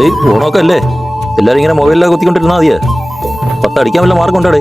ഏയ് ഫോണൊക്കെ അല്ലേ? എല്ലാരും ഇങ്ങനെ മൊബൈലിലൊക്കെ കുത്തിക്കൊണ്ടിരുന്നാ മതിയെ. പത്ത് അടിക്കാൻ വല്ല മാർഗം ഉണ്ടോടെ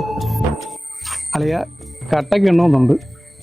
അളിയ കട്ടൊക്കെ എണ്ണോന്നുണ്ട്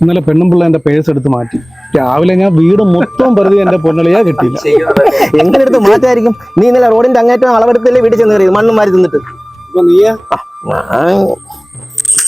ഇന്നലെ പെണ്ണും പിള്ള എന്റെ പേഴ്സ് എടുത്ത് മാറ്റി. രാവിലെ ഞാൻ വീട് മൊത്തം വെറുതെ എന്റെ പൊന്നളിയാ കിട്ടിയില്ല. എങ്ങനെ എടുത്ത് മാറ്റായിരിക്കും? നീ ഇന്നലെ റോഡിന്റെ അങ്ങേറ്റം അളവെടുത്തല്ലേ വീട്ടിൽ ചെന്ന് കയറിയത്? മണ്ണും മാറി തിന്നിട്ട്.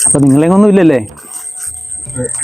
അപ്പൊ നിങ്ങളെങ്ങൊന്നും ഇല്ലല്ലേ?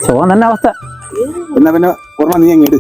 സോൻ തന്നെ അവസ്ഥ. എന്നാ പിന്നെ ഓർമ്മ നീ അങ്ങ് ഇട്.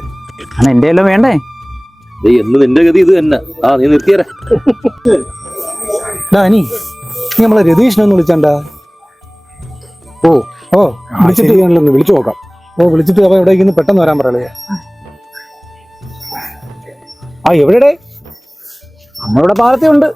എന്റെ എല്ലാം വേണ്ടേ? ഏയ് എന്ന് നിന്റെ ഗതി ഇത് തന്നെ. ആ നീ നിർത്തിയരെ. ഡാനി നീ. നീ നമ്മളെ രതീഷിനൊന്ന് വിളിച്ചണ്ട? ഓ. ഓ വിളിച്ചിട്ട് ഞാനൊന്ന് വിളിച്ചു നോക്കാം. ഓ വിളിച്ചിട്ട് അവ എവിടേക്ക് ഇന്ന് പെട്ടെന്ന് വരാൻ പറയലേ ആ എവിടെ നമ്മളിവിടെ പാലത്തേ ഉണ്ട്.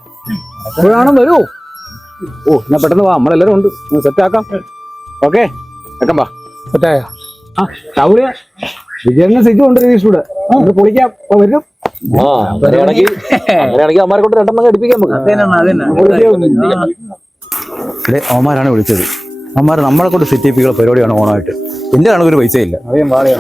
എപ്പോഴാണോ വരൂ? ഓ എന്നാ പെട്ടെന്ന് വാ നമ്മളെല്ലാരും ഉണ്ട്. സെറ്റ് ആക്കാം. ഓക്കെ വെക്കാം വാ. സെറ്റായ ആ രാഹുലിയ വിജയനെ സെറ്റ് ഉണ്ട് രതീഷ് കൂടെ. പൊളിക്കാം അപ്പൊ വരും. ആ അങ്ങനെയാണെങ്കിൽ അങ്ങനെയാണെങ്കിൽ അമ്മാരെ കൊണ്ട് രണ്ടെണ്ണം അടുപ്പിക്കാൻ നമുക്ക്. അവന്മാരാണ് വിളിച്ചത്. അവന്മാർ നമ്മളെ കൊണ്ട് സെറ്റ് ചെയ്യിപ്പിക്കുന്ന പരിപാടിയാണ് ഓണമായിട്ട് എന്റെ ഒരു പൈസ ഇല്ല.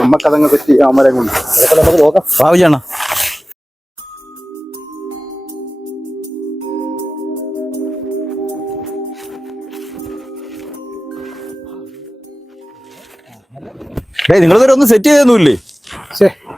നമുക്കതങ്ങ് കൊണ്ട്. നമുക്ക് നോക്കാം. ഭാവിച്ചാണ് നിങ്ങൾ സെറ്റ് ചെയ്തൊന്നുമില്ലേ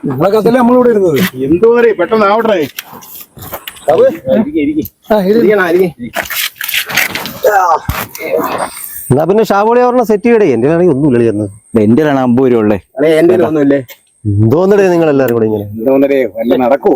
ശേ നമ്മളൊക്കെ അതല്ലേ നമ്മളിവിടെ ഇരുന്നത്? എന്തോ പെട്ടെന്ന് ആവട്ടെ. എന്നാ പിന്നെ ഷാവോളി പറഞ്ഞ സെറ്റ് ചെയ്യടേ. എന്റെ ആണെങ്കിൽ ഒന്നും ഇല്ലെന്ന് എന്റെ ആണ് അമ്പത് രൂപ ഉള്ളേ. എന്റെ ഒന്നുമില്ലേ? എന്തോന്നടേ നിങ്ങൾ എല്ലാരും കൂടെ ഇങ്ങനെ? എന്തോന്നരേ വല്ല നടക്കൂ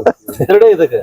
ഇതൊക്കെ?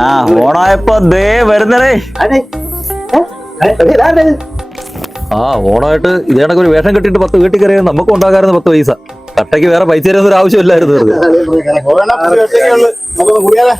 ആ ഓണായപ്പോ ദേ വരുന്നേ ആ ഓണമായിട്ട് ഇതേ കണക്ക് ഒരു വേഷം കെട്ടിട്ട് പത്ത് വീട്ടിൽ കയറിയാൽ നമുക്ക് ഉണ്ടാകാറുന്ന പത്ത് പൈസ. കട്ടയ്ക്ക് വേറെ പൈസ തരുന്ന ഒരു ആവശ്യമില്ലായിരുന്നു വെറുതെ നമുക്കൊന്ന് കുടിയാലേ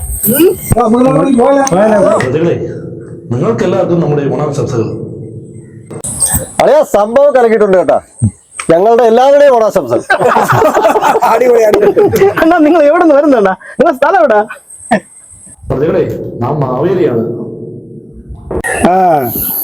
നിങ്ങൾക്ക് എല്ലാവർക്കും നമ്മുടെ ഓണാശംസകൾ. അറിയാ സംഭവം കലക്കിയിട്ടുണ്ട് കേട്ടാ. ഞങ്ങളുടെ എല്ലാവരുടെയും ഓണാശംസ അണ്ണാ നിങ്ങൾ എവിടെ നിന്ന് വരുന്നണ്ണാ നിങ്ങളുടെ സ്ഥലം എവിടാ? മാവേലിയാണ്. ആ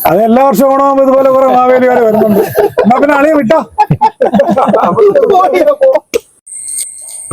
അത് എല്ലാ വർഷവും ഓണമാകുമ്പോ ഇതുപോലെ കുറെ മാവേലി വരെ വരുന്നുണ്ട്. എന്നാ പിന്നെ അളിയെ വിട്ടോ?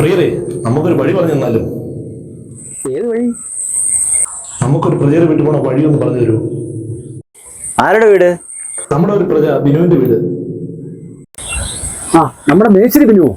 പ്രിയരെ നമുക്കൊരു വഴി പറഞ്ഞു തന്നാലും. ഏത് വഴി? നമുക്കൊരു പ്രജയുടെ വീട്ടിൽ പോണ വഴി ഒന്ന് പറഞ്ഞു തരൂ. ആരുടെ വീട്? നമ്മുടെ ഒരു പ്രജ ബിനുവിന്റെ വീട്. ആ നമ്മുടെ മേശരി പിന്നുവോ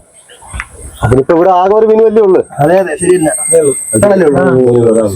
അതിനിപ്പോ ഇവിടെ ആകെ ഒരു മിനിമല്ലേ ഉള്ളു. അതെ അതെ ശരിയല്ല?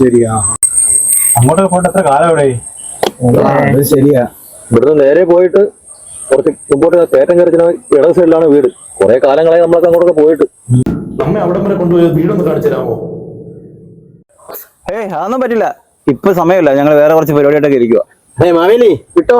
ശരിയാ അങ്ങോട്ട് പോയിട്ട് എത്ര കാലം ഇവിടെ ശരിയാ. ഇവിടുന്ന് നേരെ പോയിട്ട് കുറച്ച് മുമ്പോട്ട് തേറ്റം കയറിച്ചിന് ഇടത് സൈഡിലാണ് വീട്. കുറെ കാലങ്ങളായി നമ്മളൊക്കെ അങ്ങോട്ടൊക്കെ പോയിട്ട്. നമ്മെ അവിടെ വരെ കൊണ്ടുപോയി വീടൊന്ന് കാണിച്ചു തരാമോ? ഏയ് അതൊന്നും പറ്റില്ല. ഇപ്പൊ സമയമില്ല. ഞങ്ങൾ വേറെ കുറച്ച് പരിപാടിയായിട്ടൊക്കെ ഇരിക്കുക ഏ മാവേലി വിട്ടോ?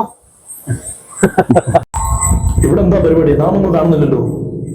ഇവിടെ എന്താ പരിപാടി? നാം ഒന്നും കാണുന്നില്ലല്ലോ.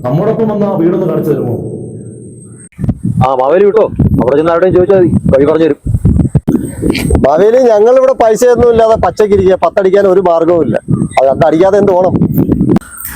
നമ്മോടൊപ്പം വന്ന ആ വീടൊന്ന് കാണിച്ചു തരുമോ? ആ മാവേലി വിട്ടോ? അവിടെ ചെന്ന് ആരുടെയും ചോദിച്ചാൽ മതി. വഴി പറഞ്ഞു തരും. മാവേലി ഞങ്ങൾ ഇവിടെ പൈസയൊന്നും ഒന്നും ഇല്ലാതെ പച്ചക്കിരിക്കുക പത്തടിക്കാൻ ഒരു മാർഗവും ഇല്ല. അത് അടിക്കാതെ എന്ത് ഓണം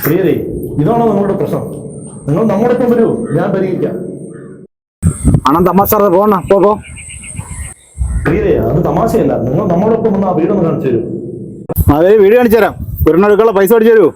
പ്രിയരെ ഇതാണോ നിങ്ങളുടെ പ്രശ്നം? നിങ്ങൾ നമ്മോടൊപ്പം വരൂ. ഞാൻ പരിഹരിക്കാം. അണ്ണം തമാശ പോണ പോ പ്രിയരെ അത് തമാശയല്ല. നിങ്ങൾ നമ്മോടൊപ്പം വന്ന ആ വീടൊന്ന് കാണിച്ചു തരൂ. അതെ വീട് കാണിച്ചു തരാം. ഒരെണ്ണെടുക്കുള്ള പൈസ അടിച്ചു തരൂ.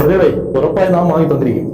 പ്രിയരെ ഉറപ്പായി നാം വാങ്ങി തന്നിരിക്കും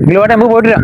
നിങ്ങളോട്ടെ നമുക്ക് പോയിട്ടില്ല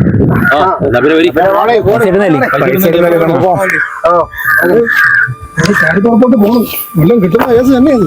പുറത്തോട്ട് പോകണം വല്ലതും കിട്ടുന്ന കേസ് തന്നെയാണ്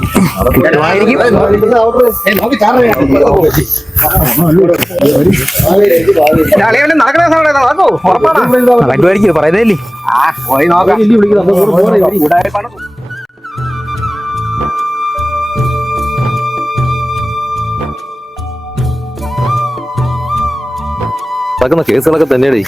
പറ്റുമായിരിക്കും പറയുന്നതല്ലേ നടക്കുന്ന കേസുകളൊക്കെ തന്നെയാണ്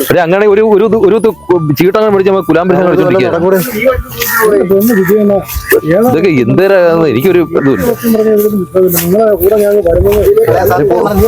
പക്ഷെ അങ്ങനെ ഒരു ഒരു ഒരു ചീട്ടങ്ങൾ ചീട്ടങ്ങനെ മേടിച്ച് നമ്മൾ ഇതൊക്കെ എന്തേരാന്ന് എനിക്കൊരു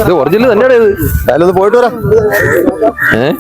ഇത് ഒറിജിനൽ തന്നെയാണ് ഇത്. ഞാനൊന്ന് പോയിട്ട് വരാം. ഏഹ്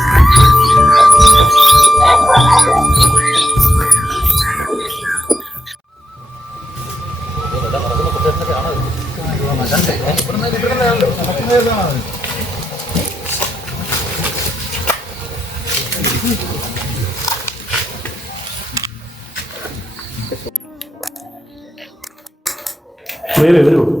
പ്രിയരെ വരൂ മക്കളെ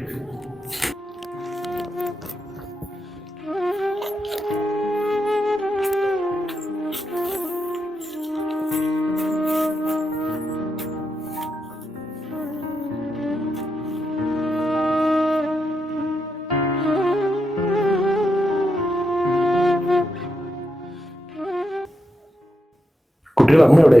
കുട്ടികൾ അമ്മ എവിടെ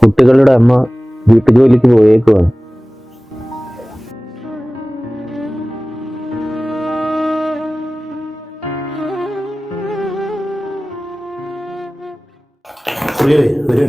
കുട്ടികളുടെ അമ്മ വീട്ടുജോലിക്ക് പോയേക്കുവാണ്. പ്രിയരെ വരൂ.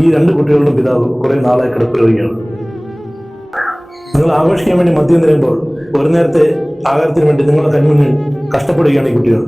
ഈ രണ്ട് കുട്ടികളുടെ പിതാവ് കുറെ നാളായി കിടപ്പിലുകയാണ് നിങ്ങൾ ആഘോഷിക്കാൻ വേണ്ടി മദ്യം നിരയുമ്പോൾ ഒരു നേരത്തെ ആഹാരത്തിന് വേണ്ടി നിങ്ങളുടെ കൺമുന്നിൽ കഷ്ടപ്പെടുകയാണ് ഈ കുട്ടികൾ.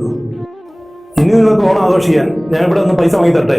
ഇനി നിങ്ങൾക്ക് ഓണം ആഘോഷിക്കാൻ ഞാൻ ഇവിടെ ഒന്ന് പൈസ വാങ്ങി തരട്ടെ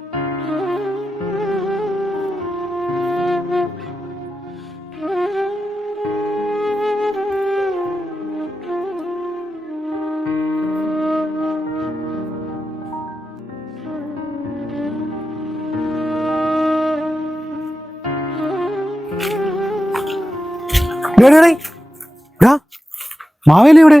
മാവേലി ഇവിടെ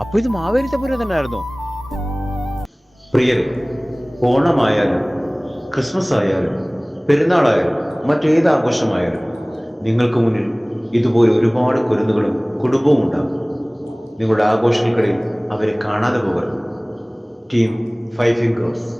അപ്പൊ ഇത് മാവേലി തമ്പുരാൻ തന്നെ ആയിരുന്നോ പ്രിയരെ ഓണമായാലും ക്രിസ്മസ് ആയാലും പെരുന്നാളായാലും മറ്റേത് ആഘോഷമായാലും നിങ്ങൾക്ക് മുന്നിൽ ഇതുപോലെ ഒരുപാട് കുരുന്നുകളും കുടുംബവും ഉണ്ടാകും. നിങ്ങളുടെ ആഘോഷങ്ങൾക്കിടയിൽ അവരെ കാണാതെ പോകരുത്. ടീം ഫൈവ് ഫിംഗേഴ്സ്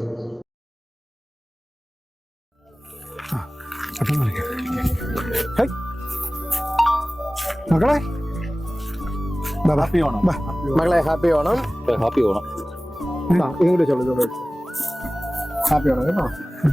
മക്കളെ. മകളെ ഹാപ്പി ഓണം. ഹാപ്പി ഓണം. ഇങ്ങോട്ട് ചോദിച്ചോളൂ ഹാപ്പി ഓണം കേട്ടോ?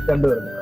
രണ്ടുപേരും